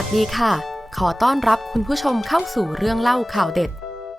วัสดีค่ะ ขอต้อนรับคุณผู้ชมเข้าสู่เรื่องเล่าข่าวเด็ด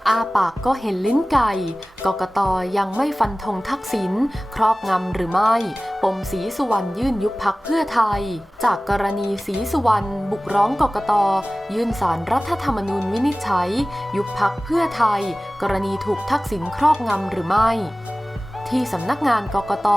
อาปากก็เห็นลิ้นไก่ กกตยังไม่ฟันธงทักษิณครอบงำหรือไม่ ปมสีสุวรรณยื่นยุบพักเพื่อไทย จากกรณีสีสุวรรณบุกร้องกกต ยื่นสารรัฐธรรมนูญวินิจฉัย ยุบพักเพื่อไทย กรณีถูกทักษิณครอบงำหรือไม่ ที่สำนักงานกกต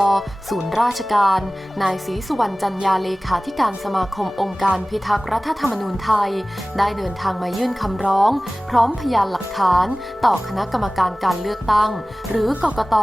ศูนย์ราชการ นายศรีสุวรรณจันยาเลขาธิการสมาคมองค์การพิทักษ์รัฐธรรมนูญไทย ได้เดินทางมายื่นคำร้อง พร้อมพยานหลักฐาน ต่อคณะกรรมการการเลือกตั้ง หรือกกต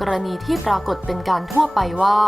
กรณีที่ปรากฏเป็นการทั่วไปว่า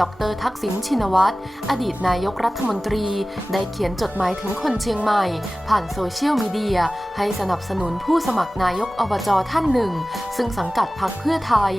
ดรทักษิณชินวัตร อดีตนายกรัฐมนตรี ได้เขียนจดหมายถึงคนเชียงใหม่ ผ่านโซเชียลมีเดีย ให้สนับสนุนผู้สมัครนายกอบจท่านหนึ่ง ซึ่งสังกัดพรรคเพื่อไทย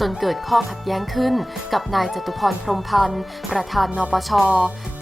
จนเกิดข้อขัดแย้งขึ้น กับนายจตุพรพรมพันธ์ ประธานนปช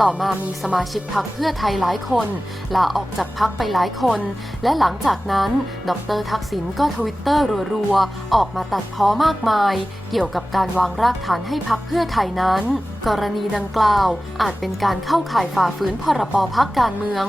ต่อมามีสมาชิกพักเพื่อไทยหลายคนลาออกจากพักไปหลายคน และหลังจากนั้น ดรทักษิณก็ทวิตเตอร์รัวๆ ออกมาตัดพ้อมากมาย เกี่ยวกับการวางรากฐานให้พักเพื่อไทยนั้น กรณีดังกล่าว อาจเป็นการเข้าข่ายฝ่าฝืนพรบพักการเมือง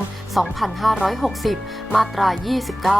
2560 มาตรา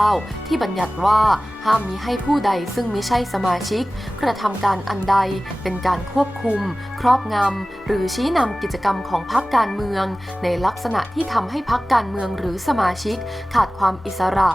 29 ที่บัญญัติว่า ห้ามมิให้ผู้ใดซึ่งมิใช่สมาชิก กระทำการอันใด เป็นการควบคุม ครอบงำ หรือชี้นำกิจกรรมของพรรคการเมือง ในลักษณะที่ทำให้พรรคการเมืองหรือสมาชิก ขาดความอิสระ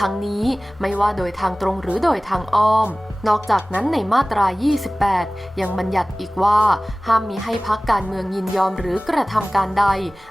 ทั้งนี้ไม่ว่าโดยทางตรงหรือโดยทางอ้อม นอกจากนั้นในมาตรา 28 ยังบัญญัติอีกว่า ห้ามมีให้พักการเมืองยินยอมหรือกระทำการใด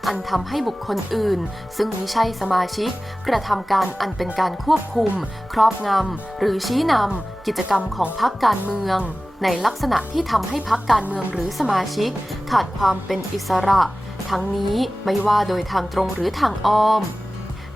อันทำให้บุคคลอื่น ซึ่งมิใช่สมาชิก กระทำการอันเป็นการควบคุม ครอบงำหรือชี้นำกิจกรรมของพักการเมืองในลักษณะที่ทำให้พักการเมืองหรือสมาชิก ขาดความเป็นอิสระ ทั้งนี้ไม่ว่าโดยทางตรงหรือทางอ้อม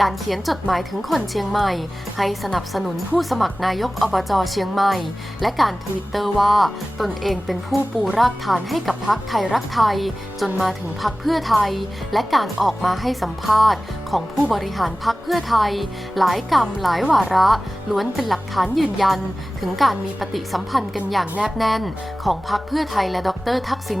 การเขียนจดหมายถึงคนเชียงใหม่ ให้สนับสนุนผู้สมัครนายกอบจเชียงใหม่ และการทวิตเตอร์ว่า ตนเองเป็นผู้ปูรากฐานให้กับพักไทยรักไทย จนมาถึงพักเพื่อไทย และการออกมาให้สัมภาษณ์ ของผู้บริหารพักเพื่อไทย หลายกรรมหลายวาระล้วนเป็นหลักฐานยืนยัน ถึงการมีปฏิสัมพันธ์กันอย่างแนบแน่น ของพักเพื่อไทยและดร ทักษิณ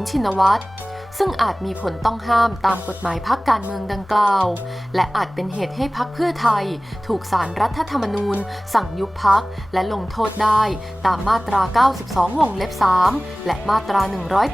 ชินวัตร ซึ่งอาจมีผลต้องห้ามตามกฎหมายพักการเมืองดังกล่าว และอาจเป็นเหตุให้พักเพื่อไทย ถูกสารรัฐธรรมนูญ สั่งยุบพักและลงโทษได้ตามมาตรา 92 วงเล็บ 3 และมาตรา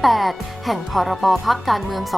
108 แห่งพรบพักการเมือง 2560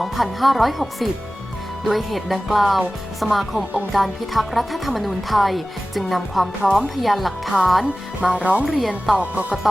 ด้วยเหตุดังกล่าว สมาคมองค์การพิทักษ์รัฐธรรมนูญไทย จึงนำความพร้อมพยานหลักฐาน มาร้องเรียนต่อกกต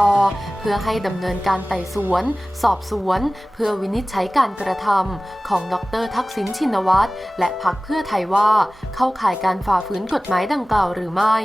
พื่อให้ดำเนินการไต่สวน สอบสวน เพื่อวินิจฉัยการกระทำของดรทักษิณชินวัตรและพรรคเพื่อไทยว่า เข้าข่ายการฝ่าฝืนกฎหมายดังกล่าวหรือไม่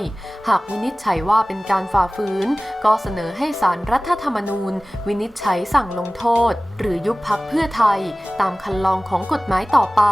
หากวินิจฉัยว่าเป็นการฝ่าฝืน ก็เสนอให้สารรัฐธรรมนูญ วินิจฉัยสั่งลงโทษ หรือยุบพักเพื่อไทย ตามคันลองของกฎหมายต่อไป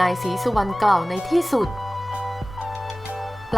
นายศรีสุวรรณกล่าวในที่สุด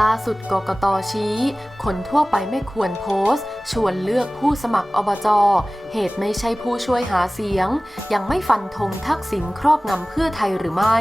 ล่าสุดกกตชี้ คนทั่วไปไม่ควรโพสต์ ชวนเลือกผู้สมัครอบจ เหตุไม่ใช่ผู้ช่วยหาเสียง ยังไม่ฟันธงทักษิณครอบงำเพื่อไทยหรือไม่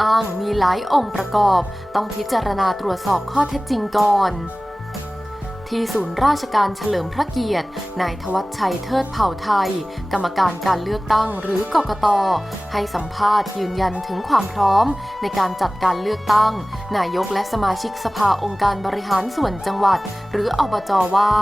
อ้างมีหลายองค์ประกอบ ต้องพิจารณาตรวจสอบข้อเท็จจริงก่อน ที่ศูนย์ราชการเฉลิมพระเกียรติ นายทวัชชัยเทิดเผ่าไทย กรรมการการเลือกตั้งหรือกกต ให้สัมภาษณ์ยืนยันถึงความพร้อม ในการจัดการเลือกตั้ง นายกและสมาชิกสภาองค์การบริหารส่วนจังหวัด หรืออบจว่า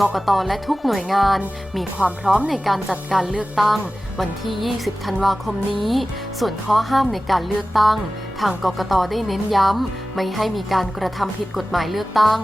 กกตและทุกหน่วยงานมีความพร้อมในการจัดการเลือกตั้ง วันที่ 20 ธันวาคมนี้ ส่วนข้อห้ามในการเลือกตั้ง ทางกกตได้เน้นย้ำ ไม่ให้มีการกระทำผิดกฎหมายเลือกตั้ง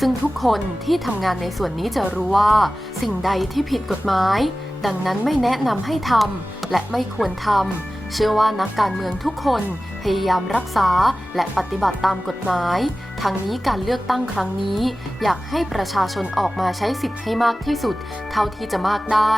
ซึ่งทุกคนที่ทำงานในส่วนนี้จะรู้ว่า สิ่งใดที่ผิดกฎหมาย ดังนั้นไม่แนะนำให้ทำและไม่ควรทำเชื่อว่านักการเมืองทุกคนพยายามรักษาและปฏิบัติตามกฎหมาย ทั้งนี้การเลือกตั้งครั้งนี้ อยากให้ประชาชนออกมาใช้สิทธิ์ให้มากที่สุด เท่าที่จะมากได้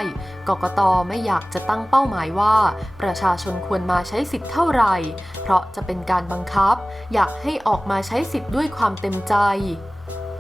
กกตไม่อยากจะตั้งเป้าหมายว่า ประชาชนควรมาใช้สิทธิ์เท่าไหร่ เพราะจะเป็นการบังคับ อยากให้ออกมาใช้สิทธิ์ด้วยความเต็มใจ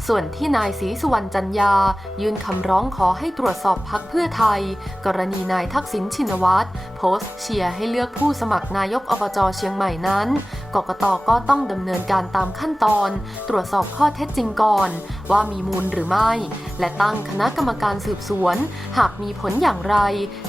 ส่วนที่นายศรีสุวรรณจันยา ยื่นคำร้องขอให้ตรวจสอบพักเพื่อไทย กรณีนายทักษิณชินวัตรโพสต์เชียร์ให้เลือกผู้สมัครนายกอบจเชียงใหม่นั้น กกตก็ต้องดำเนินการตามขั้นตอน ตรวจสอบข้อเท็จจริงก่อน ว่ามีมูลหรือไม่ และตั้งคณะกรรมการสืบสวน หากมีผลอย่างไร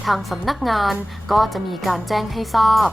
ทางสำนักงานก็จะมีการแจ้งให้ทราบ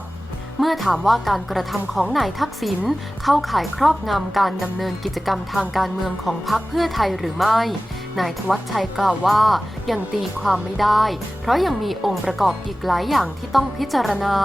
เมื่อถามว่าการกระทำของนายทักษิณเข้าข่ายครอบงำการดำเนินกิจกรรมทางการเมืองของพรรคเพื่อไทยหรือไม่นายธวัชชัยกล่าวว่ายังตีความไม่ได้ เพราะยังมีองค์ประกอบอีกหลายอย่างที่ต้องพิจารณา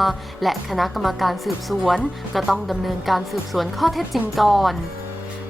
และคณะกรรมการสืบสวน ก็ต้องดำเนินการสืบสวนข้อเท็จจริงก่อน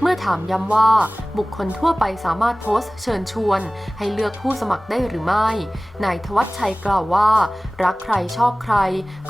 เมื่อถามย้ำว่าบุคคลทั่วไปสามารถโพสต์เชิญชวน ให้เลือกผู้สมัครได้หรือไม่ นายธวัชชัยกล่าวว่า รักใครชอบใคร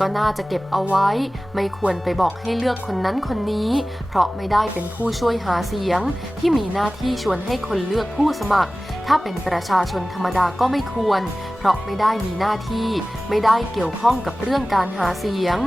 ก็น่าจะเก็บเอาไว้ ไม่ควรไปบอกให้เลือกคนนั้นคนนี้ เพราะไม่ได้เป็นผู้ช่วยหาเสียง ที่มีหน้าที่ชวนให้คนเลือกผู้สมัคร ถ้าเป็นประชาชนธรรมดาก็ไม่ควร เพราะไม่ได้มีหน้าที่ ไม่ได้เกี่ยวข้องกับเรื่องการหาเสียง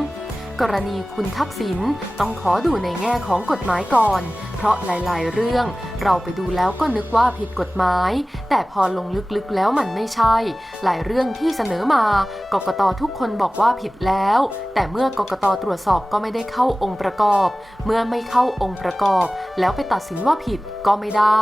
กรณีคุณทักษิณต้องขอดูในแง่ของกฎหมายก่อน เพราะหลาย ๆ เรื่อง เราไปดูแล้วก็นึกว่าผิดกฎหมาย แต่พอลงลึกๆแล้วมันไม่ใช่ หลายเรื่องที่เสนอมากกตทุกคนบอกว่าผิดแล้ว แต่เมื่อกกตตรวจสอบก็ไม่ได้เข้าองค์ประกอบ เมื่อไม่เข้าองค์ประกอบ แล้วไปตัดสินว่าผิดก็ไม่ได้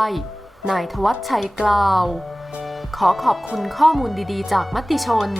นายธวัชชัยกล่าว ขอขอบคุณข้อมูลดีๆ จากมติชน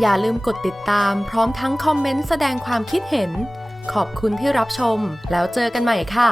อย่าลืมกดติดตามพร้อมทั้งคอมเมนต์แสดงความคิดเห็น ขอบคุณที่รับชม แล้วเจอกันใหม่ค่ะ